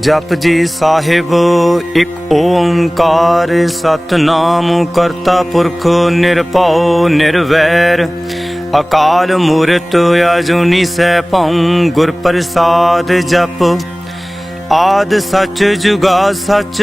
ਜਪ ਜੀ ਸਾਹਿਬ, ਇੱਕ ਓੰਕਾਰ ਸਤਨਾਮ ਕਰਤਾ ਪੁਰਖ ਨਿਰਭਉ ਨਿਰਵੈਰ। ਅਕਾਲ ਮੂਰਤ ਅਜੂਨੀ ਸੈਭੰ ਗੁਰ ਪ੍ਰਸਾਦ ਜਪ। ਆਦ ਸੱਚ ਜੁਗਾ ਸਚ,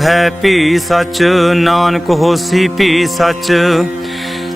ਹੈ ਭੀ ਸਚ, ਨਾਨਕ ਹੋਸੀ ਭੀ ਸਚ।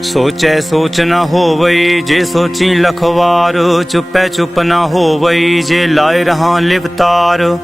ਸੋਚੈ ਸੋਚ ਨਾ ਹੋਵਈ, ਜੇ ਸੋਚੀ ਲਖਵਾਰ, ਚੁੱਪੈ ਚੁੱਪ ਨਾ ਹੋਵਈ, ਜੇ ਲਾਇ ਰਹਾ ਲਿਵਤਾਰ।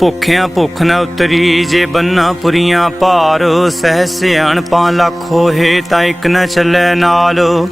ਭੁੱਖਿਆਂ ਭੁੱਖ ਨਾ ਉਤਰੀ, ਜੇ ਬੰਨਾ ਪੁਰੀਆਂ ਭਾਰ, ਸਹਿ ਸਿਆਣ ਲੱਖ ਹੋਏ, ਤਾਂ ਇੱਕ ਨਾ ਚੱਲੇ ਨਾਲ।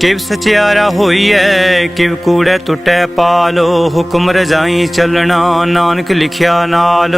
ਕਿਵ ਸਚਿਆਰਾ ਹੋਈਐ, ਕਿਵ ਕੂੜੈ ਟੁੱਟੈ ਪਾਲੋ, ਹੁਕਮ ਰਜਾਈ ਚੱਲਣਾ ਨਾਨਕ ਲਿਖਿਆ ਨਾਲ।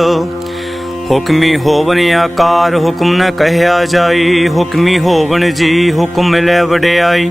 ਹੁਕਮੀ ਹੋਵਨ ਆਕਾਰ, ਹੁਕਮ ਨ ਕਹਿਆ ਜਾਈ, ਹੁਕਮੀ ਹੋਵਨ ਜੀ, ਹੁਕਮ ਲੈ ਵਡਿਆਈ।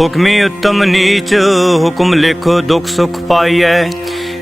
ਹੁਕਮੀ ਉੱਤਮ ਨੀਚ, ਹੁਕਮ ਲਿਖੋ ਦੁਖ ਸੁਖ ਪਾਈਐ।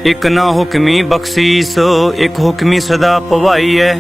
ਇਕ ਨਾ ਹੁਕਮੀ ਬਖਸ਼ੀਸ, ਇਕ ਹੁਕਮੀ ਸਦਾ ਪਵਾਈਐ।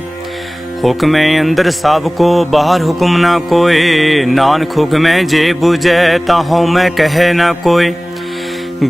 ਹੁਕਮੈ ਅੰਦਰ ਸਭ ਕੋ, ਬਾਹਰ ਹੁਕਮ ਨਾ ਕੋਏ। ਨਾਨਕ ਹੁਕਮੈ ਜੇ 부ਜੈ ਤਾਂ ਹਉ ਮੈਂ ਕਹੈ ਨਾ ਕੋਏ।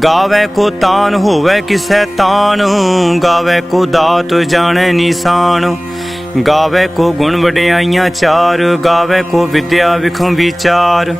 ਗਾਵੇ ਕੋ ਤਾਨ, ਹੋਵੇ ਕਿਸੈ ਤਾਨ। ਗਾਵੇ ਕੋ ਦਾਤ, ਜਾਣੈ ਨਿਸ਼ਾਨ। ਗਾਵੇ ਕੋ ਗੁਣ ਵਡਿਆਈਆਂ ਚਾਰ। ਗਾਵੇ ਕੋ ਵਿਦਿਆ ਵਿਖੰ ਵਿਚਾਰ।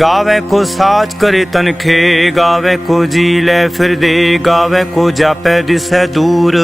ਗਾਵੇ ਕੋ ਸਾਚ ਕਰੇ ਤਨਖੇ, ਗਾਵੇ ਕੋ ਜੀ ਲੈ ਫਿਰਦੇ, ਗਾਵੇ ਕੋ ਜਾਪੈ ਦਿਸੈ ਦੂਰ,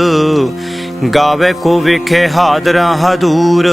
ਗਾਵੇ ਕੋ ਵੇਖੇ ਹਾਦਰਾ ਹਦੂਰ।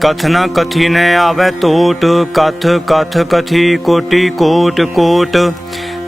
ਕਥਨਾ ਕਥੀ ਨ ਆਵੇ ਟੋਟ ਕਥ ਕਥ ਕਥੀ ਕੋਟੀ ਕੋਟ ਕੋਟ।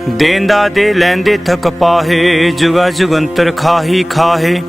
ਦੇਂਦਾ ਦੇ ਲੈਂਦੇ ਥਕ ਪਾਹੇ, ਜੁਗਾ ਜੁਗੰਤਰ ਖਾਹੀ ਖਾਹੇ।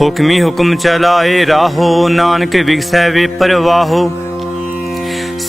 ਹੁਕਮੀ ਹੁਕਮ ਚਲਾਏ ਰਾਹੋ, ਨਾਨਕ ਵਿਗਸੈ ਵੇ ਪਰਵਾਹੋ।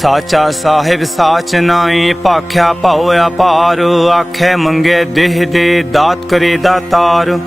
ਸਾਚਾ ਸਾਹਿਬ ਸਾਚ ਨਾਏ ਭਾਖਿਆ ਭਾਉ ਅਪਾਰ ਆਖੇ ਮੰਗੇ ਦੇਹ ਦੇ ਦਾਤ ਕਰੇ ਦਾਤਾਰ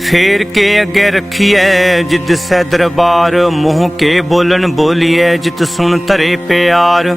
ਫੇਰ ਕੇ ਅੱਗੇ ਰੱਖੀਐ ਜਿਦ ਸੈ ਦਰਬਾਰ, ਮੂੰਹ ਕੇ ਬੋਲਣ ਬੋਲੀਐ ਜਿਤ ਸੁਣ ਧਰੇ ਪਿਆਰ।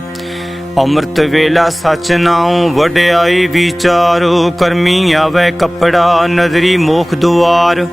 ਅੰਮ੍ਰਿਤ ਵੇਲਾ ਸਚ ਨਾਉ, ਵਡਿਆਈ ਵਿਚਾਰੋ, ਕਰਮੀ ਆਵੇ ਕਪੜਾ ਨਜ਼ਰੀ ਮੋਖ ਦੁਆਰ।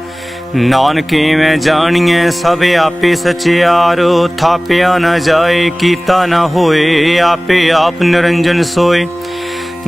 ਨਾਨਕੇ ਮੈਂ ਜਾਣੀਐ, ਸਭ ਆਪੇ ਸਚਿਆਰੋ। ਥਾਪਿਆ ਨਾ ਜਾਏ, ਕੀਤਾ ਨਾ ਹੋਏ, ਆਪੇ ਆਪ ਨਿਰੰਜਨ ਸੋਏ।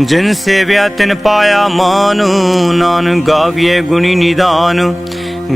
ਜਿਨ ਸੇਵਿਆ ਤਿਨ ਪਾਇਆ ਮਾਨ, ਨਾਨ ਗਾਵੀਏ ਗੁਣੀ ਨਿਦਾਨ।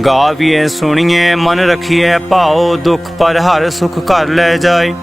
ਗਾਵੀਏ ਸੁਣੀਏ ਮਨ ਰਖੀਏ ਭਾਉ, ਦੁਖ ਪਰ ਹਰ ਸੁਖ ਘਰ ਲੈ ਜਾਏ।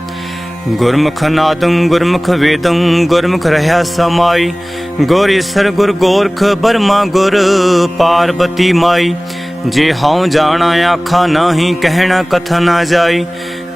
ਗੁਰਮੁਖ ਨਾਦੰ, ਗੁਰਮੁਖ ਵੇਦੰ, ਗੁਰਮੁਖ ਰਹਾ ਸਮਾਈ। ਗੁਰ ਈਸਰ ਗੁਰ ਗੋਰਖ, ਬਰਮਾ ਗੁਰ, ਪਾਰਬਤੀ ਮਾਈ। ਜੇ ਹਉ ਜਾਣਾ ਆਖਾ ਨਾਹੀ ਕਹਿਣਾ ਕਥ ਨਾ ਜਾਈ,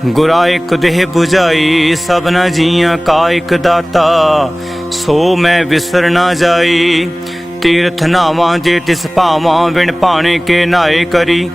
ਗੁਰਾ ਇਕ ਦੇਹ 부ਜਾਈ ਸਭਨਾ ਜੀਆਂ ਕਾ ਇਕ ਦਾਤਾ, ਸੋ ਮੈਂ ਵਿਸਰ ਨਾ ਜਾਈ। ਤੀਰਥ ਨਾਵਾਂ ਜੇ ਤਿਸ ਭਾਵਾਂ, ਵਿਣ ਭਾਣੇ ਕੇ ਨਾਏ ਕਰੀ।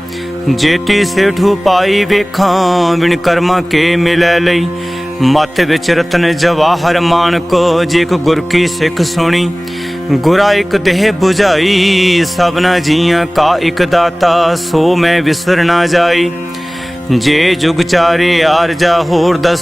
ਜੇਤੀ ਸੇਠੂ ਪਾਈ ਵੇਖਾਂ, ਵਿਣ ਕਰਮਾ ਕੇ ਮਿਲੈ ਲਈ। ਮਤ ਵਿੱਚ ਰਤਨ ਜਵਾਹਰ ਮਾਨਕੋ, ਜੇ ਕੋ ਗੁਰ ਕੀ ਸਿੱਖ ਸੁਣੀ ਗੁਰਾ ਇਕ ਦੇਹ 부ਝਾਈ ਸਭਨਾ ਜੀਆਂ ਕਾ ਇਕ ਦਾਤਾ, ਸੋ ਮੈਂ ਵਿਸਰ ਨਾ ਜਾਈ। ਜੇ ਜੁਗ ਚਾਰੇ ਆਰਜਾ ਹੋਰ ਦਾ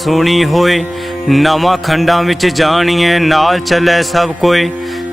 ਹੋਏ, ਨਵਾਂ ਖੰਡਾਂ ਵਿੱਚ ਜਾਣੀਏ ਨਾਲ ਚੱਲੇ ਸਭ ਕੋਈ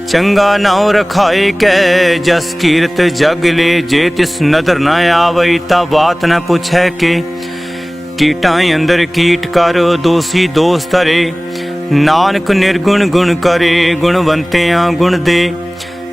ਚੰਗਾ ਨਾਉ ਰਖਾਏ ਕੈ, ਜਸ ਕੀਰਤ ਜਗ ਲੈ, ਜੇ ਤਿਸ ਨਦਰ ਨਾ ਆਵਈ, ਤਾਂ ਬਾਤ ਨਾ ਪੁੱਛੈ ਕੇ। ਕੀਟਾਂ ਅੰਦਰ ਕੀਟ ਕਰ, ਦੋਸੀ ਦੋਸਤ ਧਰੇ। ਨਾਨਕ ਨਿਰਗੁਣ ਗੁਣ ਕਰੇ, ਗੁਣਵੰਤਿਆਂ ਗੁਣ ਦੇ।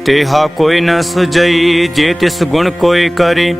ਤੇਹਾ ਕੋਈ ਨ ਸੁਜਈ ਜੇ ਤਿਸ ਗੁਣ ਕੋਈ ਕਰੇ।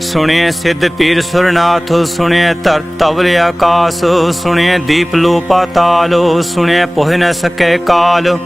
ਸੁਣਿਐ ਸਿੱਧ ਪੀਰ ਸੁਰਨਾਥ, ਸੁਣਿਐ ਧਰ ਤਵਲ ਆਕਾਸ। ਸੁਣਿਐ ਦੀਪ ਲੋ ਪਾਤਾਲ ਸੁਣਿਐ ਪੋਹਿ ਨ ਸਕੈ ਕਾਲ।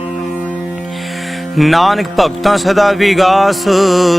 ਨਾਨਕ ਭਗਤਾਂ ਸਦਾ ਵਿਗਾਸ,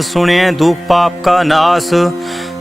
ਸੁਣਿਐ ਦੁਖ ਪਾਪ ਕਾ ਨਾਸ।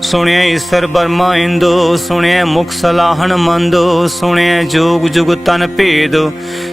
ਸੁਣਿਆ ਈਸ਼ਰ ਬਰਮਾ ਇੰਦੋ ਸੁਣਿਐ ਮੁਖ ਸਲਾਹਣ ਮੰਦੋ, ਸੁਣਿਆ ਜੋਗ ਜੁਗ ਤਨ ਭੇਦ,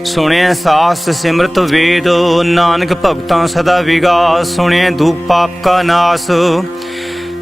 ਸੁਣਿਆ ਸਾਸ ਸਿਮਰਤ ਵੇਦ, ਨਾਨਕ ਭਗਤਾਂ ਸਦਾ ਵਿਗਾਸ, ਸੁਣਿਆ ਦੁਖ ਪਾਪ ਕਾ ਨਾਸ,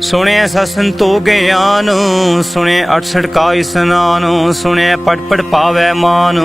ਸੁਣਿਆ ਸਸੰਤੋ ਗਿਆਨ, ਸੁਣਿਆ 68 ਕਾ ਇਸਨਾਨ, ਸੁਣਿਆ ਪੜ ਪੜ ਪਾਵੈ ਮਾਨ,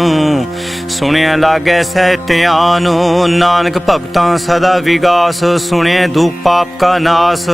ਸੁਣਿਆ ਲਾਗੈ ਸਹਿ ਧਿਆਨ, ਨਾਨਕ ਭਗਤਾਂ ਸਦਾ ਵਿਗਾਸ, ਸੁਣਿਆ ਦੁਖ ਪਾਪ ਕਾ ਨਾਸ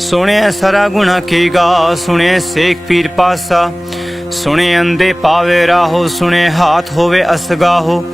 ਸੁਣਿਆ ਸਰਾ ਗੁਣਾ ਕੀ ਗਾ ਸੁਣਿਐ ਸੇਖ ਪੀਰ ਪਾਸਾ। ਸੁਣੇ ਅੰਦੇ ਪਾਵੇ ਰਾਹੋ ਸੁਣੇ ਹਾਥ ਹੋਵੇ ਅਸਗਾਹੋ।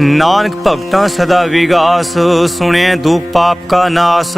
ਨਾਨਕ ਭਗਤਾਂ ਸਦਾ ਵਿਗਾਸ ਸੁਣੇ ਦੁਖ ਪਾਪ ਕਾ ਨਾਸ।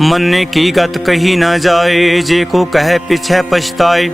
ਮੰਨੇ ਕੀ ਗਤ ਕਹੀ ਨਾ ਜਾਏ, ਜੇ ਕੋ ਕਹੇ ਪਿਛੈ ਪਛਤਾਏ।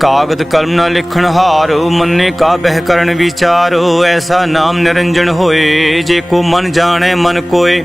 ਕਾਗਦ ਕਲਮ ਨਾ ਲਿਖਣ ਹਾਰੋ, ਮੰਨੇ ਕਾ ਬਹਿ ਕਰਨ ਵਿਚਾਰੋ। ਐਸਾ ਨਾਮ ਨਿਰੰਜਨ ਹੋਏ, ਜੇ ਕੋ ਮਨ ਜਾਣੇ ਮਨ ਕੋਏ।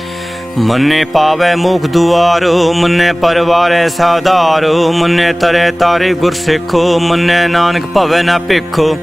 ਮੰਨੇ ਪਾਵੈ ਮੁਖ ਦੁਆਰੋ, ਮੰਨੇ ਪਰਵਾਰੈ ਸਾਧਾਰੋ, ਮੰਨੇ ਤਰੇ ਤਾਰੇ ਗੁਰ ਸਿੱਖੋ, ਮੰਨੇ ਨਾਨਕ ਭਵੈ ਨਾ ਭਿਖੋ।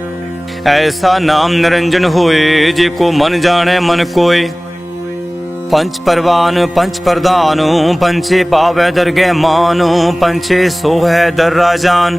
ਐਸਾ ਨਾਮ ਨਿਰੰਜਨ ਹੋਏ, ਜੇ ਕੋ ਮਨ ਜਾਣੈ ਮਨ ਕੋਇ ਪੰਚ ਪਰਵਾਨ ਪੰਚ ਪ੍ਰਧਾਨੋ ਪੰਚੇ ਪਾਵੈ ਦਰਗਹਿ ਮਾਨੋ ਪੰਚੇ ਸੋਹੈ ਦਰ ਰਾਜਾਨ।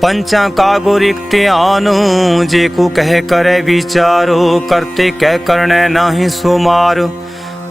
ਪੰਚਾਂ ਕਾ ਗੁਰ ਇਕ ਧਿਆਨੋ, ਜੇ ਕੋ ਕਹਿ ਕਰੈ ਵਿਚਾਰੋ, ਕਰਤੇ ਕਹਿ ਕਰਣੈ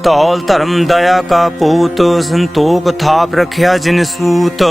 ਨਾਹੀ ਧਰਮ ਦਇਆ ਕਾ ਪੂਤ, ਸੰਤੋਖ ਥਾਪ ਰਖਿਆ ਜਿਨ ਸੂਤ।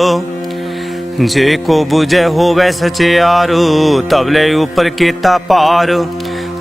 ਜੇ ਕੋ 부ਜੈ ਹੋਵੇ ਸਚਿਆਰੋ ਤਬਲੇ ਉਪਰ ਕੀਤਾ ਭਾਰ।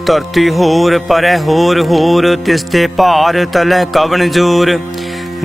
ਧਰਤੀ ਹੋਰ ਪਰੈ ਹੋਰ ਹੋਰ, ਤਿਸ ਤੇ ਭਾਰ ਤਲੈ ਕਵਣ ਜੋਰ।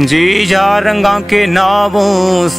ਜੀ ਜਾ ਰੰਗਾਂ ਕੇ ਨਾਮ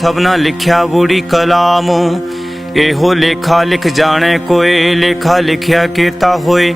ਸਭਨਾ ਲਿਖਿਆ ਬੂੜੀ ਕਲਾਮ। ਇਹੋ ਲੇਖਾ ਲਿਖ ਜਾਣੇ ਕੋਏ ਲੇਖਾ ਲਿਖਿਆ ਕੀਤਾ ਹੋਏ।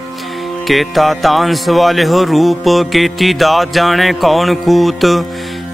ਕੇਤਾ ਤਾਂਸ ਵਾਲੇ ਰੂਪ, ਕੀਤੀ ਦਾਤ ਜਾਣੈ ਕੌਣ ਕੂਤ?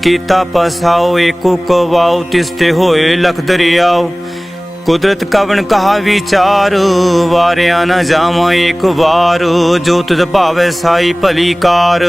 ਕੀਤਾ ਪਸਾਓ ਏਕੋ ਕਵਾਉ ਤਿਸ ਤੇ ਹੋਏ ਲਖ ਦਰਿਆਓ। ਕੁਦਰਤ ਕਵਣ ਕਹਾ ਵਿਚਾਰ, ਵਾਰਿਆ ਨਾ ਜਾਵਾਂ ਏਕ ਵਾਰ। ਜੋ ਤੁਧ ਭਾਵੇ ਸਾਈ ਭਲੀ ਕਾਰ,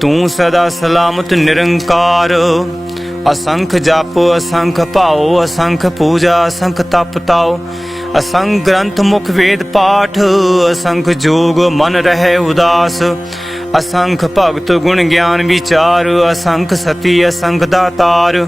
ਤੂੰ ਸਦਾ ਸਲਾਮਤ ਨਿਰੰਕਾਰ। ਅਸੰਖ ਜਪ, ਅਸੰਖ ਭਾਉ, ਅਸੰਖ ਪੂਜਾ, ਅਸੰਖ ਤਪ ਤਾਉ। ਅਸੰਖ ਗ੍ਰੰਥ ਮੁਖ ਵੇਦ ਪਾਠ, ਅਸੰਖ ਜੋਗ ਮਨ ਰਹਿ ਉਦਾਸ, ਅਸੰਖ ਭਗਤ ਗੁਣ ਗਿਆਨ ਵਿਚਾਰ, ਅਸੰਖ ਸਤੀ ਅਸੰਖ ਦਾਤਾਰ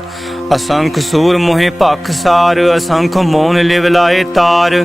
ਅਸੰਖ ਸੂਰ ਮੋਹਿ ਭਖ ਸਾਰ, ਅਸੰਖ ਮੋਨ ਲਿਵ ਲਾਏ ਤਾਰ।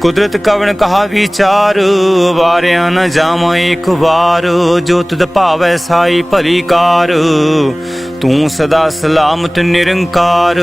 ਕੁਦਰਤ ਕਵਣ ਕਹਾ ਵਿਚਾਰ, ਵਾਰਿਆ ਨ ਜਾਵਾਂ ਇੱਕ ਵਾਰ, ਜੋ ਤੁਧ ਭਾਵੈ ਸਾਈ ਭਲੀ ਕਾਰ। ਤੂੰ ਸਦਾ ਸਲਾਮਤ ਨਿਰੰਕਾਰ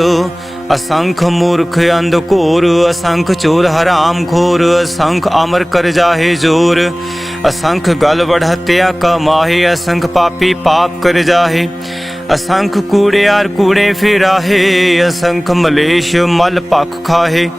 ਅਸੰਖ ਮੂਰਖ ਅੰਧ ਘੋਰ, ਅਸੰਖ ਚੋਰ ਹਰਾਮ ਖੋਰ, ਅਸੰਖ ਅਮਰ ਕਰ ਜਾਹੇ ਜੋਰ, ਅਸੰਖ ਗਲ ਵੜ ਹਤਿਆ ਕਮਾਹੇ ਅਸੰਖ ਪਾਪੀ ਪਾਪ ਕਰ ਜਾਹੇ, ਅਸੰਖ ਕੂੜਿਆਰ ਕੂੜੇ ਫਿਰਾਹੇ, ਅਸੰਖ ਮਲੇਸ਼ ਮਲ ਪਖ ਖਾਹੇ,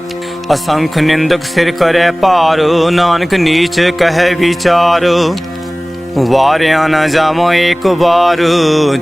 ਅਸੰਖ ਨਿੰਦਕ ਸਿਰ ਕਰੈ ਭਾਰ, ਨਾਨਕ ਨੀਚ ਕਹੈ ਵਿਚਾਰ, ਵਾਰਿਆ ਨਾ ਜਾਵਾਂ ਏਕ ਵਾਰ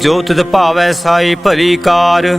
ਜੋ ਤੁਧ ਭਾਵੈ ਸਾਈ ਭਲੀ ਕਾਰ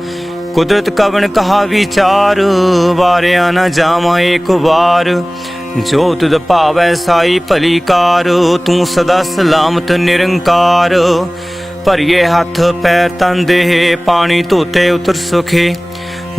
ਕੁਦਰਤ ਕਵਣ ਕਹਾ ਵਿਚਾਰ? ਵਾਰਿਆ ਨਾ ਜਾਵਾਂ ਏਕ ਵਾਰ। ਜੋ ਤੁਧ ਭਾਵੈ ਸਾਈ ਭਲੀ ਕਾਰ। ਤੂੰ ਸਦਾ ਸਲਾਮਤ ਨਿਰੰਕਾਰ। ਭਰੀਏ ਹੱਥ ਪੈਰ ਤਨ ਦੇਹ, ਪਾਣੀ ਧੋਤੇ ਉਤਰ ਸੁਖੇ।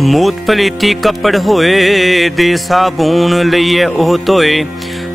ਮੂਤ ਪਲੀਤੀ ਕੱਪੜ ਹੋਏ, ਦੇ ਸਾਬੂਨ ਲਈਏ ਉਹ ਧੋਏ।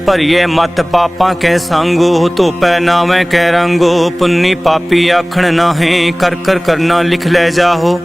ਭਰੀਏ ਮਤ ਪਾਪਾਂ ਕੈ ਸੰਗ ਧੋਪੈ ਨਾਵੇਂ ਕੈ ਰੰਗੋ। ਪੁੰਨੀ ਪਾਪੀ ਆਖਣ ਨਾਹੇ, ਕਰ ਕਰ ਕਰਨਾ ਲਿਖ ਲੈ ਜਾਹੋ।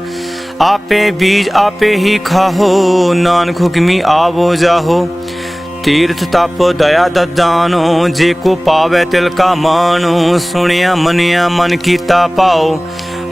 ਆਪੇ ਬੀਜ ਆਪੇ ਹੀ ਖਾਹੋ, ਨਾਨਕ ਹੁਕਮੀ ਆਵੋ ਜਾਹੋ। ਤੀਰਥ ਤਪ ਦਇਆ ਦਦਾਨੋ ਜੇ ਕੋ ਪਾਵੇ ਤਿਲ ਕਾ ਮਾਨੋ ਸੁਣਿਆ ਮਨਿਆ ਮਨ ਕੀਤਾ ਪਾਓ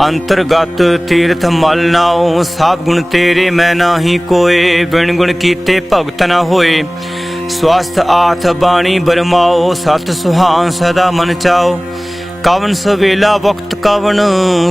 ਅੰਤਰਗਤ ਤੀਰਥ ਮਲ ਨਾਓ, ਸਭ ਗੁਣ ਤੇਰੇ ਮੈਂ ਨਾਹੀ ਕੋਏ, ਬਿਨ ਗੁਣ ਕੀਤੇ ਭਗਤ ਨਾ ਹੋਏ। ਸਵਸਥ ਆਥ ਬਾਣੀ ਬਰਮਾਓ, ਸਤ ਸੁਹਾਨ ਸਦਾ ਮਨ ਚਾਓ। ਕਵਨ ਸਵੇਲਾ ਵਕਤ ਕਵਨ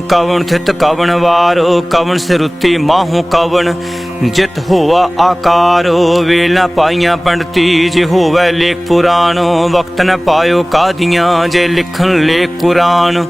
ਕਵਨ ਥਿਤ ਕਵਨ ਵਾਰ ਕਵਨ ਸਿਰੁੱਤੀ ਮਾਹੂ ਕਵਨ ਜਿਤ ਹੋਵਾ ਆਕਾਰ, ਵੇਲਾ ਪਾਈਆਂ ਪੰਡਤੀ, ਜੇ ਹੋਵੇ ਲੇਖ ਪੁਰਾਣ, ਵਕਤ ਨ ਪਾਇਓ ਕਾਦੀਆਂ, ਜੇ ਲਿਖਣ ਲੇਖ ਕੁਰਾਨ।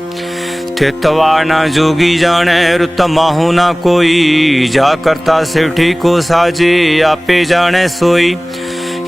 ਥਿਤਵਾ ਨਾ ਜੋਗੀ ਜਾਣੈ, ਰੁਤ ਮਾਹੂ ਨਾ ਕੋਈ, ਜਾ ਕਰਤਾ ਸਿਵਠੀ ਕੋ ਸਾਜੇ, ਆਪੇ ਜਾਣੈ ਸੋਈ।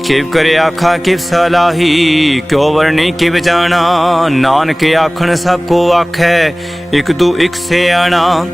ਕਿਵ ਕਰੇ ਆਖਾ, ਕਿਵ ਸਲਾਹੀ, ਕਿਉ ਵਰਣੀ ਕਿਵ ਜਾਣਾ? ਨਾਨਕ ਆਖਣ ਸਭ ਕੋ ਆਖੈ, ਇਕ ਦੂ ਇਕ ਸਿਆਣਾ।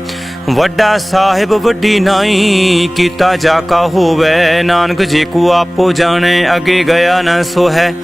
ਵੱਡਾ ਸਾਹਿਬ ਵੱਡੀ ਨਾਈ, ਕੀਤਾ ਜਾ ਕਾ ਹੋਵੇ। ਨਾਨਕ ਜੇ ਕੋ ਆਪੋ ਜਾਣੇ, ਅਗੇ ਗਿਆ ਨਾ ਸੋ ਹੈ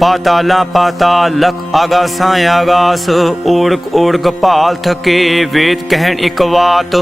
ਪਾਤਾਲਾ ਪਾਤਾਲ, ਲਖ ਆਗਾਸਾਂ ਆਗਾਸ, ਓੜਕ ਓੜਕ ਭਾਲ ਥਕੇ, ਵੇਦ ਕਹਿਣ ਇਕ ਬਾਤ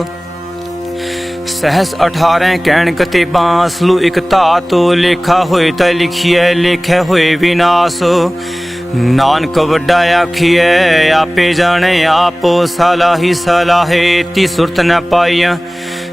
ਸਹਸ 18 ਕਹਿਣ ਕਤੇਬਾਂ ਅਸਲੂ ਇਕ ਧਾਤ ਲੇਖਾ ਹੋਏ ਤਾਂ ਲਿਖੀਐ, ਲੇਖੈ ਹੋਏ ਵਿਨਾਸ਼। ਨਾਨਕ ਵੱਡਾ ਆਖੀਐ, ਆਪੇ ਜਾਣੇ ਆਪ ਸਲਾਹੀ ਸਲਾਹੇ, ਤੀ ਸੁਰਤ ਨ ਪਾਈਆਂ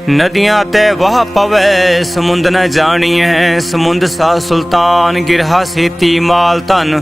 ਨਦੀਆਂ ਤੇ ਵਾਹ ਪਵੇ, ਸਮੁੰਦ ਨ ਜਾਣੀਐ, ਸਮੁੰਦ ਸਾ ਸੁਲਤਾਨ, ਗਿਰਹਾ ਸੇਤੀ ਮਾਲ ਧਨ।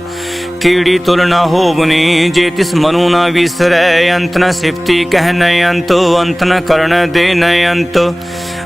ਕੀੜੀ ਤੁਲ ਨ ਹੋਵਨੀ, ਜੇ ਤਿਸ ਮਨੂ ਨ ਵਿਸਰੈ, ਅੰਤ ਨ ਸਿਫਤੀ ਕਹਿ ਨ ਅੰਤ ਅੰਤ ਨ ਕਰਨ ਦੇ ਨ ਅੰਤ।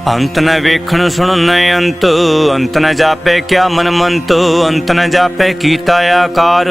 ਅੰਤ ਨ ਵੇਖਣ ਸੁਣ ਨ ਅੰਤ ਅੰਤ ਨ ਜਾਪੈ ਕਿਆ ਮਨ ਮੰਤ ਅੰਤ ਨ ਜਾਪੈ ਕੀਤਾ ਆਕਾਰ,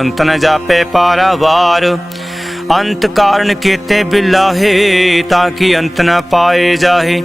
ਅੰਤ ਨ ਜਾਪੈ ਪਾਰਾਵਾਰ। ਅੰਤ ਕਾਰਨ ਕੀਤੇ ਬਿਲਾਹੇ, ਤਾਂ ਕਿ ਅੰਤ ਨ ਪਾਏ ਜਾਹੇ।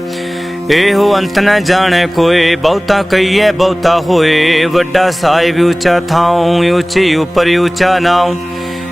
ਇਹੋ ਅੰਤ ਨ ਜਾਣੈ ਕੋਏ, ਬਹੁਤਾ ਕਹੀਏ, ਬਹੁਤਾ ਹੋਏ। ਵੱਡਾ ਸਾਹਿਬ ਉੱਚਾ ਥਾਉ, ਉੱਚੀ ਉਪਰ ਉੱਚਾ ਨਾਉ।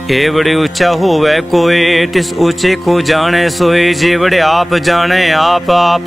ਏ ਬੜੇ ਉੱਚਾ ਹੋਵੇ ਕੋਏ, ਤਿਸ ਉੱਚੇ ਕੋ ਜਾਣੈ ਸੋਏ। ਜੇ ਬੜੇ ਆਪ ਜਾਣੇ ਆਪ ਆਪ,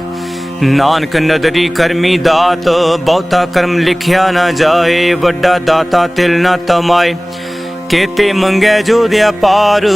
ਨਾਨਕ ਨਦਰੀ ਕਰਮੀ ਦਾਤ। ਬਹੁਤਾ ਕਰਮ ਲਿਖਿਆ ਨਾ ਜਾਏ, ਵੱਡਾ ਦਾਤਾ ਤਿਲ ਨਾ ਤਮਾਏ। ਕੇਤੇ ਮੰਗੈ ਜੋ ਦਿਆ ਪਾਰ,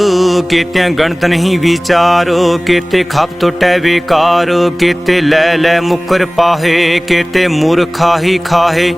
ਕੇਤਿਆਂ ਗਣਤ ਨਹੀਂ ਵਿਚਾਰ, ਕੇਤੇ ਖਪ ਟੁੱਟੈ ਵਿਕਾਰ ਕੇਤੇ ਲੈ ਲੈ ਮੁਕਰ ਪਾਹੇ, ਕੇਤੇ ਮੂਰਖਾ ਹੀ ਖਾਹੇ।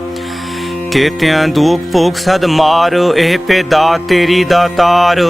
ਕੇਤਿਆਂ ਦੂਖ ਭੋਗ ਸਦ ਮਾਰ, ਇਹ ਪੇਦਾ ਤੇਰੀ ਦਾਤਾਰ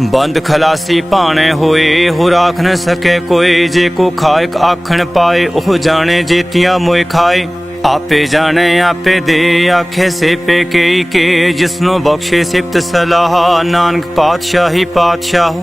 ਬੰਦ ਖਲਾਸੀ ਭਾਣੇ ਹੋਏ ਹੋ ਰਾਖ ਨ ਸਕੇ ਕੋਈ, ਜੇ ਕੋ ਖਾਇਕ ਆਖਣ ਪਾਏ, ਉਹ ਜਾਣੇ ਜੇਤੀਆਂ ਮੋਏ ਖਾਏ। ਆਪੇ ਜਾਣੇ, ਆਪੇ ਦੇ ਆਖੇ ਸੇ ਕਈ ਕੇ, ਜਿਸਨੂੰ ਬਖਸ਼ੇ ਸਿਫਤ ਸਲਾਹ। ਨਾਨਕ ਪਾਤਸ਼ਾਹੀ ਪਾਤਸ਼ਾਹ,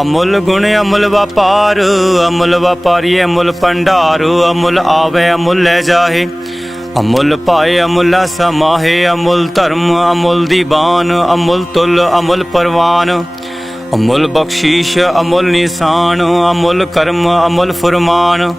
ਅਮੁੱਲ ਗੁਣ ਅਮੁੱਲ ਵਪਾਰ। ਅਮੁੱਲ ਵਪਾਰੀ ਅਮੁੱਲ ਭੰਡਾਰ। ਅਮੁੱਲ ਆਵੇ, ਅਮੁੱਲ ਲੈ ਜਾਹੇ। ਅਮੁੱਲ ਪਾਏ, ਅਮੁੱਲਾ ਸਮਾਹੇ। ਅਮੁੱਲ ਧਰਮ, ਅਮੁੱਲ ਦੀਵਾਨ ਅਮੁੱਲ ਤੁਲ, ਅਮੁੱਲ ਪਰਵਾਨ। ਅਮੁੱਲ ਬਖਸ਼ੀਸ਼, ਅਮੁੱਲ ਨਿਸ਼ਾਨ। ਅਮੁੱਲ ਕਰਮ, ਅਮੁੱਲ ਫਰਮਾਨ।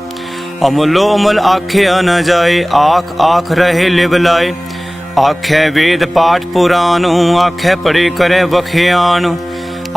ਅਮਲੋ ਅਮਲ ਆਖਿਆ ਨ ਜਾਏ, ਆਖ ਆਖ ਰਹੇ ਲਿਵ ਲਾਏ। ਆਖੇ ਵੇਦ ਪਾਠ ਪੁਰਾਨ ਆਖੇ ਪੜੇ ਕਰੇ ਵਖਿਆਨ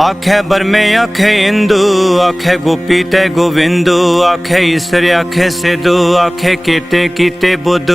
ਆਖੇ ਬਰਮੇ ਆਖੇ ਇੰਦੂ, ਆਖੇ ਗੋਪੀ ਤੇ ਗੋਵਿੰਦੂ। ਆਖੇ ਈਸ਼ਰ ਆਖੇ ਸਿੱਧੂ, ਆਖੇ ਕੀਤੇ ਕੀਤੇ ਬੁੱਧ।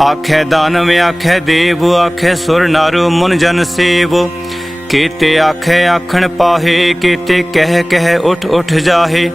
ਆਖੇ ਦਾਨਵ ਆਖੇ ਦੇਵ, ਆਖੇ ਸੁਰ ਨਾਰੂ ਮੁਨ ਜਨ ਸੇਵ। ਕੀਤੇ ਆਖੇ ਆਖਣ ਪਾਹੇ, ਕੀਤੇ ਕਹਿ ਕਹਿ ਉਠ ਉਠ ਜਾਹੇ।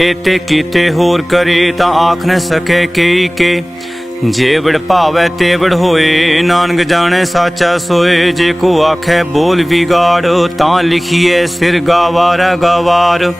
ਏਤੇ ਕੀਤੇ ਹੋਰ ਕਰੇ ਤਾਂ ਆਖ ਨ ਸਕੇ ਕਈ ਕੇ। ਜੇ ਭਾਵੈ ਤੇਵੜ ਹੋਏ, ਨਾਨਕ ਜਾਣੈ ਸਾਚਾ ਸੋਏ। ਜੇ ਕੋ ਆਖੈ ਬੋਲ ਵਿਗਾੜ, ਤਾਂ ਲਿਖੀਐ ਸਿਰ ਗਾਵਾਰਾ ਗਾਵਾਰ।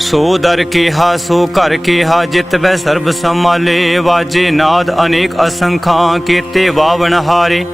ਸੋ ਦਰ ਕਿਹਾ, ਸੋ ਘਰ ਕਿਹਾ, ਜਿਤ ਬੈ ਸਰਬ ਸਮਾਲੇ ਵਾਜੇ ਨਾਦ ਅਨੇਕ ਅਸੰਖਾਂ, ਕੀਤੇ ਵਾਵਣ ਹਾਰੇ।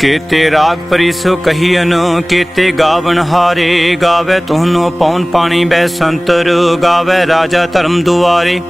ਕੀਤੇ ਰਾਗ ਪਰਿਸੋ ਕਹੀਨ ਕੀਤੇ ਗਾਵਣ ਹਾਰੇ, ਗਾਵੇ ਤੁਹਾਨੂੰ ਪੌਣ ਪਾਣੀ ਬੈ ਸੰਤਰ, ਗਾਵੇ ਰਾਜਾ ਧਰਮ ਦੁਆਰੇ।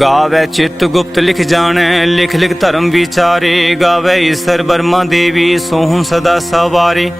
ਗਾਵੇ ਚਿਤ ਗੁਪਤ ਲਿਖ ਜਾਣੈ, ਲਿਖ ਲਿਖ ਧਰਮ ਵਿਚਾਰੇ, ਗਾਵੇ ਈਸ਼ਰ ਬਰਮਾ ਦੇਵੀ ਸੋਹੰ ਸਦਾ ਸਵਾਰੇ।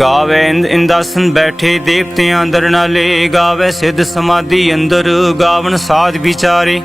ਗਾਵੇ ਇੰਦਾਸਨ ਬੈਠੇ ਦੇਵਤਿਆਂ ਅੰਦਰ ਨਾਲੇ, ਗਾਵੇ ਸਿੱਧ ਸਮਾਧੀ ਅੰਦਰ ਗਾਵਣ ਸਾਧ ਵਿਚਾਰੇ।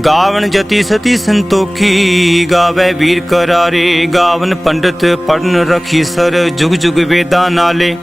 ਗਾਵਨ ਜਤੀ ਸਤੀ ਸੰਤੋਖੀ, ਗਾਵੇ ਵੀਰ ਕਰਾਰੇ, ਗਾਵਨ ਪੰਡਤ ਪੜਨ ਰਖੀ ਸਰ, ਜੁਗ ਜੁਗ ਵੇਦਾਂ ਨਾਲੇ।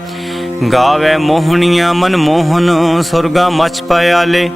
ਗਾਵੇ ਮੋਹਣੀਆਂ ਮਨ ਮੋਹਨ, ਸੁਰਗਾ ਮਚ ਪਿਆਲੇ।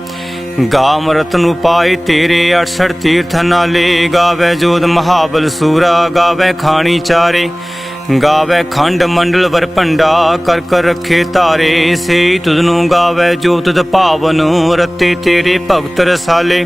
ਗਾਮ ਰਤਨ ਉਪਾਏ ਤੇਰੇ 68 ਤੀਰਥ ਨਾਲੇ। ਗਾਵੇ ਜੋਦ ਮਹਾਬਲ ਸੂਰਾ, ਗਾਵੇ ਖਾਣੀ ਚਾਰੇ। ਗਾਵੇ ਖੰਡ ਮੰਡਲ ਵਰ ਭੰਡਾ, ਕਰ ਕਰ ਰੱਖੇ ਧਾਰੇ। ਸੇ ਤੁਧਨੂੰ ਗਾਵੇ ਜੋ ਤੁਧ ਭਾਵਨ, ਰਤੇ ਤੇਰੇ ਭਗਤ ਰਸਾਲੇ।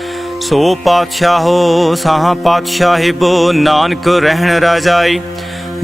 ਸੋ ਪਾਤਸ਼ਾਹੋ ਸਾਹ ਪਾਤਸ਼ਾਹਿਬੋ ਨਾਨਕ ਰਹਿਣ ਰਾਜਾਈ।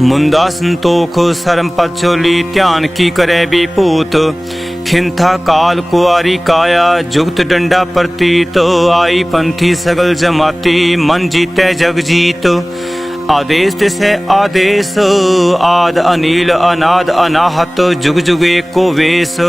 ਮੁੰਦਾ ਸੰਤੋਖ, ਸਰਮ ਪਛੋਲੀ, ਧਿਆਨ ਕੀ ਕਰੇ ਵੀ ਭੂਤ ਖਿੰਥਾ ਕਾਲ ਕੁਆਰੀ ਕਾਇਆ, ਜੁਗਤ ਡੰਡਾ ਪ੍ਰਤੀਤ। ਆਈ ਪੰਥੀ ਸਗਲ ਜਮਾਤੀ, ਮਨ ਜੀਤੈ ਜਗ ਜੀਤ। ਆਦੇਸ ਤਿਸੈ ਆਦੇਸ, ਆਦ ਅਨੀਲ, ਅਨਾਦ ਅਨਾਹਤ, ਜੁਗ ਜੁਗੇ ਏਕੋ ਵੇਸ।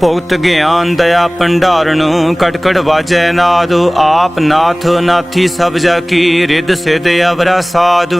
ਭੁਗਤ ਗਿਆਨ ਦਇਆ ਭੰਡਾਰਨ, ਕਟਕਟ ਵਾਜੈ ਨਾਦ, ਆਪ ਨਾਥ ਨਾਥੀ ਸਭ ਜਾ ਕੀ, ਰਿੱਧ ਸਿਧ ਅਵਰਾ ਸਾਧ।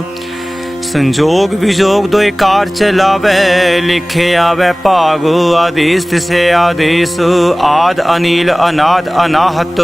ਸੰਜੋਗ ਵਿਜੋਗ ਦੋਇ ਕਾਰ ਚਲਾਵੇ ਲਿਖੇ ਆਵੇ ਭਾਗ, ਆਦੇਸ ਤਿਸੇ ਆਦੇਸ, ਆਦ ਅਨੀਲ ਅਨਾਦ ਅਨਾਹਤ।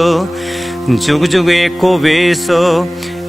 ਜੁਗ ਜੁਗ ਏਕੋ ਵੇਸ,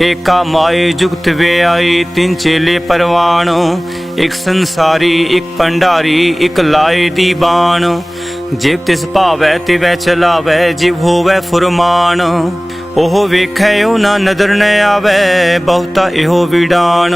ਏਕਾ ਮਾਏ ਜੁਗਤ ਵੇ ਆਈ ਤਿੰਨ ਚੇਲੇ ਪਰਵਾਣ। ਇਕ ਸੰਸਾਰੀ, ਇੱਕ ਪੰਡਾਰੀ ਇੱਕ ਲਾਏ ਦੀ ਬਾਣ। ਜਿਵ ਤਿਸ ਭਾਵੈ ਤਿਵੈ ਚਲਾਵੈ, ਜਿਵ ਹੋਵੈ ਫੁਰਮਾਨ। ਉਹ ਵੇਖੈ, ਉਹ ਨਾ ਨਦਰ ਨ ਆਵੈ, ਬਹੁਤਾ ਇਹੋ ਵਿਡਾਣ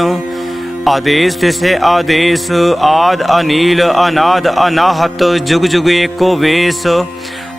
ਆਦੇਸ ਤਿਸੇ ਆਦੇਸ, ਆਦ ਅਨੀਲ, ਅਨਾਦ ਅਨਾਹਤ, ਜੁਗ ਜੁਗ ਏਕੋ ਵੇਸ।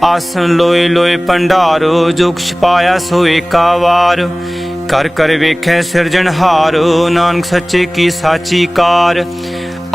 ਆਸਨ ਲੋਏ ਲੋਏ ਭੰਡਾਰ, ਜੁਗ ਛਪਾਇਆ ਸੋ ਏਕਾ ਵਾਰ। ਕਰ ਕਰ ਵੇਖੈ ਸਿਰਜਣਹਾਰ, ਨਾਨਕ ਸੱਚੇ ਕੀ ਸਾਚੀ ਕਾਰ।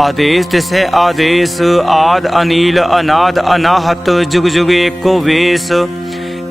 ਆਦੇਸ ਤਿਸੇ ਆਦੇਸ, ਆਦ ਅਨੀਲ, ਅਨਾਦ ਅਨਾਹਤ, ਜੁਗ ਜੁਗ ਏਕੋ ਵੇਸ।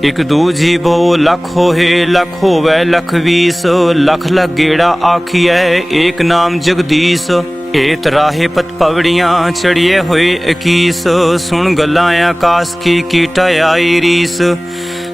ਇਕ ਦੂਜੀ ਬੋ ਲਖ ਹੋਏ, ਲਖ ਹੋਵੇ ਲਖ ਵੀਸ। ਲਖ ਲਗੇੜਾ ਆਖੀਐ, ਏਕ ਨਾਮ ਜਗਦੀਸ਼। ਏਤ ਰਾਹੇ ਪਤ ਪਵੜੀਆਂ ਚੜੀਏ ਹੋਏ 21 ਸੁਣ ਗੱਲਾਂ ਆਕਾਸ ਕੀ ਕੀਟਾ ਆਈ ਰੀਸ।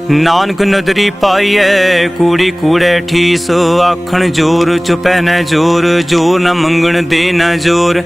ਨਾਨਕ ਨਦਰੀ ਪਾਈਐ, ਕੂੜੀ ਕੂੜੇ ਠੀਸ, ਆਖਣ ਜੋਰ ਚੁਪੈ ਨਾ ਜੋਰ ਜੋਰ ਨ ਮੰਗਣ ਦੇ ਨਾ ਜੋਰ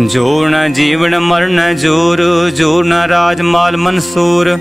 ਜੋਰ ਨ ਜੀਵਨ ਮਰਨ ਜੋਰ ਜੋਰ ਨਾ ਰਾਜ ਮਾਲ ਮਨਸੂਰ,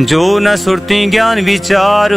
ਜੋ ਨ ਸੁਰਤੀ ਗਿਆਨ ਵਿਚਾਰ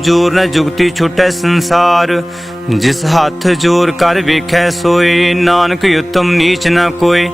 ਜੋਰ ਨ ਜੁਗਤੀ ਛੁਟੈ ਸੰਸਾਰ, ਜਿਸ ਹੱਥ ਜੋਰ ਕਰ ਵੇਖੈ ਸੋਏ, ਨਾਨਕ ਉਤਮ ਨੀਚ ਨ ਕੋਏ,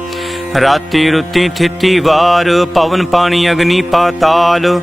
ਰਾਤੀ ਰੁਤੀ ਥਿਤੀ ਵਾਰ, ਪਵਨ ਪਾਣੀ ਅਗਨੀ ਪਾਤਾਲ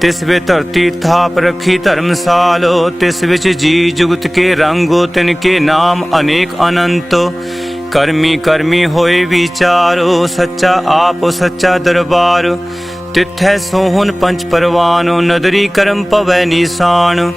ਤਿਸ ਵੇ ਧਰਤੀ ਥਾਪ ਰੱਖੀ ਧਰਮਸਾਲ ਤਿਸ ਵਿੱਚ ਜੀ ਜੁਗਤ ਕੇ ਰੰਗੋ, ਤਿਨ ਕੇ ਨਾਮ ਅਨੇਕ ਅਨੰਤ। ਕਰਮੀ ਕਰਮੀ ਹੋਏ ਵਿਚਾਰੋ, ਸੱਚਾ ਆਪ ਸੱਚਾ ਦਰਬਾਰ। ਤਿੱਥੈ ਸੋਹਣ ਪੰਜ ਪਰਵਾਨ, ਨਦਰੀ ਕਰਮ ਪਵੈ ਨਿਸ਼ਾਨ।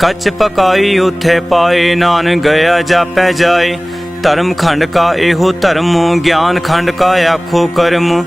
ਕੱਚ ਪਕਾਈ ਉਥੇ ਪਾਏ ਨਾਨ ਗਿਆ ਜਾਪੈ ਜਾਏ। ਧਰਮ ਖੰਡ ਕਾ ਇਹੋ ਧਰਮ, ਗਿਆਨ ਖੰਡ ਕਾ ਆਖੋ ਕਰਮ।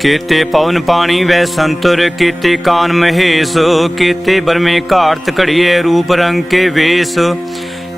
ਕੀਤੇ ਪਵਨ ਪਾਣੀ ਵੈ ਸੰਤੁਰ, ਕੀਤੇ ਕਾਨ ਮਹੇਸ਼, ਕੀਤੇ ਬਰਮੇ ਘਾਰਤ ਘੜੀਏ ਰੂਪ ਰੰਗ ਕੇ ਵੇਸ।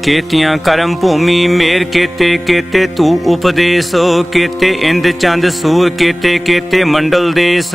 ਕੀਤੀਆਂ ਕਰਮ ਭੂਮੀ ਮੇਰ, ਕੀਤੇ ਕੀਤੇ ਤੂ ਉਪਦੇਸ਼। ਕੀਤੇ ਇੰਦ ਚੰਦ ਸੂਰ, ਕੀਤੇ ਕੀਤੇ ਮੰਡਲ ਦੇਸ।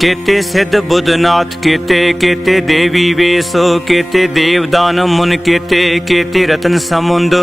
ਕੇਤੇ ਸਿੱਧ ਬੁੱਧਨਾਥ, ਕੇਤੇ ਕੇਤੇ ਦੇਵੀ ਵੇਸ। ਕੇਤੇ ਦੇਵਦਾਨ ਮੁਨ, ਕੇਤੇ ਕੇਤੇ ਰਤਨ ਸਮੁੰਦ।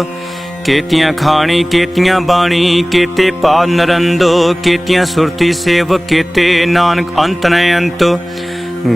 ਕੇਤੀਆਂ ਖਾਣੀ, ਕੇਤੀਆਂ ਬਾਣੀ, ਕੇਤੇ ਪਾ ਨਰੰਦੋ, ਕੇਤੀਆਂ ਸੁਰਤੀ ਸੇਵ, ਕੇਤੇ ਨਾਨਕ ਅੰਤ ਨ ਅੰਤ।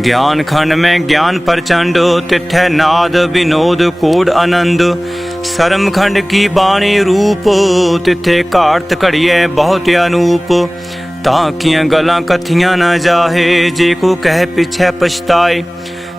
ਗਿਆਨ ਖੰਡ ਮੈਂ ਗਿਆਨ ਪ੍ਰਚੰਡ, ਤਿਥੈ ਨਾਦ ਵਿਨੋਦ ਕੋਡ ਆਨੰਦ। ਸਰਮ ਖੰਡ ਕੀ ਬਾਣੀ ਰੂਪ, ਤਿਥੇ ਘਾਟ ਘੜੀਐ ਬਹੁਤ ਅਨੂਪ। ਤਾਂ ਕੀਆਂ ਗਲਾਂ ਕਥੀਆਂ ਨਾ ਜਾਹੇ, ਜੇ ਕੋ ਕਹਿ ਪਿਛੈ ਪਛਤਾਏ।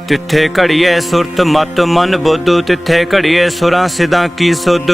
ਤਿੱਥੇ ਘੜੀਏ ਸੁਰਤ ਮਤ ਮਨ ਬੁੱਧ, ਤਿੱਥੇ ਘੜੀਏ ਸੁਰਾਂ ਸਿਦਾਂ ਕੀ ਸੁਧ।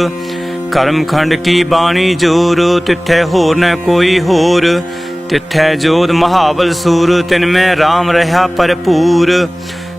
ਕਰਮ ਖੰਡ ਕੀ ਬਾਣੀ ਜੋਰ, ਤਿੱਥੇ ਹੋਰ ਨ ਕੋਈ ਹੋਰ। ਤਿੱਥੇ ਜੋਤ ਮਹਾਵਲ ਸੂਰ, ਤਿਨ ਮੈਂ RAM ਰਹਾ ਭਰਪੂਰ।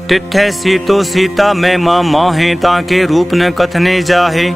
ਤਿੱਥੇ ਸੀਤੋ ਸੀਤਾ ਮੈਂ ਮਾ ਮਾਹੇ, ਤਾਂ ਕੇ ਰੂਪ ਨ ਕਥਨੇ ਜਾਹੇ।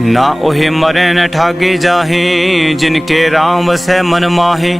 ਨਾ ਉਹੇ ਮਰੇ ਨ ਠਾਗੇ ਜਾਹੇ, ਜਿਨ ਕੇ RAM ਵਸੈ ਮਨ ਮਾਹੇ।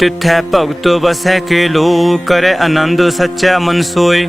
ਤਿਥੈ ਭਗਤ ਵਸੈ ਕੇ ਲੋ ਕਰੈ ਆਨੰਦ ਸੱਚਾ ਮਨ ਸੋਏ।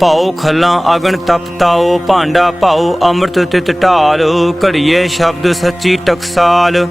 ਭਾਉ ਖੱਲਾਂ ਅਗਣ ਤਪਤਾਓ ਭਾਂਡਾ ਪਾਉ ਅੰਮ੍ਰਿਤ ਤਿਤ ਢਾਲ, ਘੜੀਏ ਸ਼ਬਦ ਸੱਚੀ ਟਕਸਾਲ।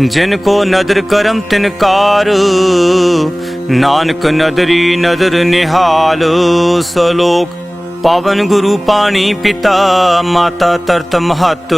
ਜਿਨ ਕੋ ਨਦਰ ਕਰਮ ਤਿਨਕਾਰ ਨਾਨਕ ਨਦਰੀ ਨਦਰ ਨਿਹਾਲ। ਸਲੋਕ, ਪਾਵਨ ਗੁਰੂ ਪਾਣੀ ਪਿਤਾ, ਮਾਤਾ ਤਰਤ ਮਹਤ,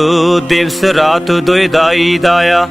ਦਿਵਸ ਰਾਤ ਦੁਇ ਦਾਈ ਦਾਇਆ।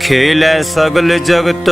ਖੇਲੇ ਸਗਲ ਜਗਤ,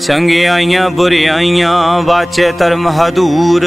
ਚੰਗਿਆਈਆਂ ਬੁਰਿਆਈਆਂ, ਵਾਚੇ ਧਰਮ ਹਦੂਰ।